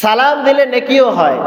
সালাম দিলে নেকিও হয়।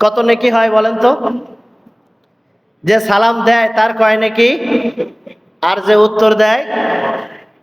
কত নেকি হয় বলেন তো? যে সালাম দেয়, তার কয় নাকি? আর যে উত্তর দেয়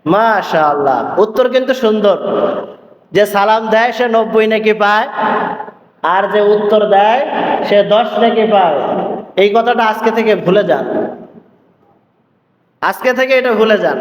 মাশা আল্লাহ উত্তর কিন্তু সুন্দর। যে সালাম দেয়, সে নব্বই নাকি পায়। আর যে উত্তর দেয়, সে দশ নাকি পায়। এই কথাটা আজকে থেকে ভুলে যান। আজকে থেকে এটা ভুলে যান।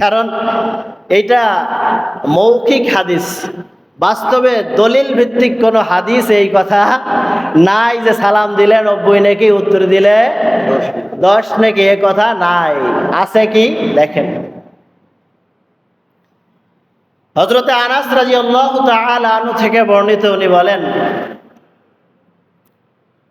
কারণ এইটা মৌখিক হাদিস। বাস্তবে দলিল ভিত্তিক কোনো হাদিস এই কথা নাই যে সালাম দিলে নব্বই নাকি, উত্তর দিলে দশ নাকি, এ কথা নাই। আছে কি? দেখেন। হজরতে আনাস রাজি আল্লাহ আনু থেকে বর্ণিত উনি বলেন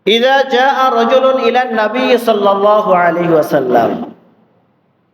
ইদা রজুলুন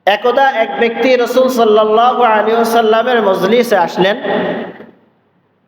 একদা এক ব্যক্তি রসুল সাল্লাল্লাহু আলাইহি মজলিসে আসলেন।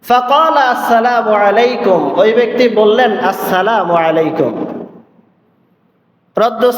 ফকাল, আসসালামু আলাইকুম। ওই ব্যক্তি বললেন, আসসালামু আলাইকুম।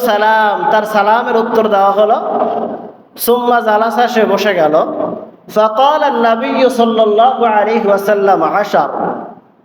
সালাম, তার সালামের উত্তর দেওয়া হলো, সুম্মা জালাসা, সে বসে গেল। ফকাল নবী সাল্লাল্লাহু আলাইহি ওয়াসাল্লাম, আশার।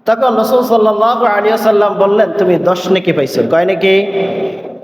তখন রসুল সাল্লাল্লাহু আলাইহি ওয়াসাল্লাম বললেন, তুমি দশ নাকি পাইছো। কয় নাকি?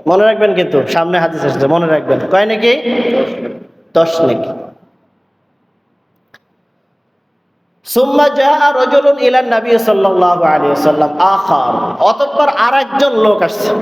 মনে রাখবেন কিন্তু, সামনে হাদিস আসছে, মনে রাখবেন। কয় নাকি? দশ নাকি। সুম্মা জাআ রাজুলুন ইলা নবী সাল্লাল্লাহু আলাইহি ওয়াসাল্লাম আখার অতঃপর আরেকজন লোক আসছে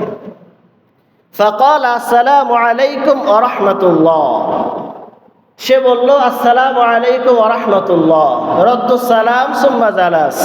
فقال السلام عليكم ورحمة الله সে বলল আসসালামু আলাইকুম রহমতুল্লাহ রদ্দুস সালাম সুম্মা জালাস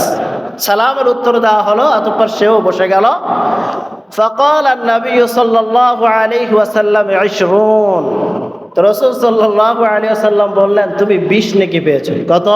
সালামের উত্তর দেওয়া হলো অতঃপর সেও বসে গেল فقال النبي صلى الله عليه وسلم عشرون তো রসুল সাল্লাল্লাহু আলাইহি ওয়াসাল্লাম বললেন তুমি 20 নেকি পেয়েছো কত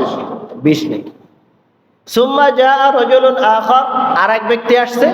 20 বিষ নেই সুম্মা যা রজলুন আখর আর এক ব্যক্তি আসছে।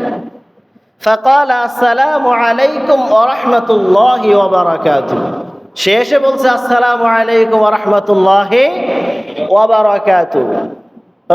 ফকাল, আসসালামু আলাইকুম ওরহমতুল্লাহ ওবরাকাত সে এসে বলছে, আসসালামু আলাইকুম ওরহমতুল্লাহ ওবরাকাত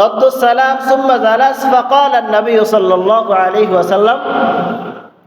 রদ্দুসালাম সুম্মা জালাস, ফকাল নবী সাল্লাল্লাহু আলাইহি ওয়াসাল্লাম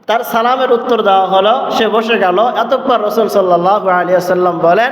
তার সালামের উত্তর দেওয়া হলো, সে বসে গেল। এতক্ষণ রসুল সাল্লাহ আলী আসাল্লাম বলেন,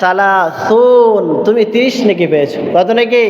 সালাসুন, তুমি তিরিশ নাকি পেয়েছ। কত নাকি?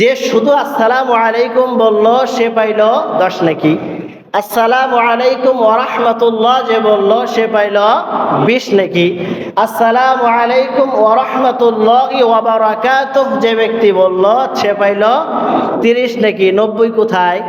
যে শুধু আসসালাম আলাইকুম বলল, সে পাইল দশ নাকি। আসসালাম আলাইকুম ওরহমতুল্লাহ যে বলল, সে পাইল বিশ নাকি। আসসালাম আলাইকুম ওরহমতুল্লাহ ওয়াবারাকাত যে ব্যক্তি বলল, সে পাইল তিরিশ নাকি। নব্বই কোথায়?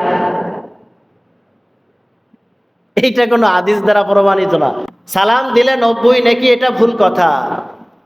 এইটা কোনো আদিস দ্বারা প্রমাণিত না। সালাম দিলে নব্বই নাকি, এটা ভুল কথা।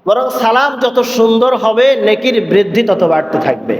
বরং সালাম যত সুন্দর হবে, নেকির বৃদ্ধি তত বাড়তে থাকবে।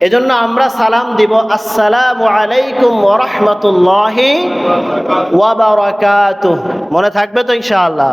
এজন্য আমরা সালাম দিব, আসসালামু আলাইকুম ওরহমতুল্লাহি মনে থাকবে তো ইনশাআল্লাহ?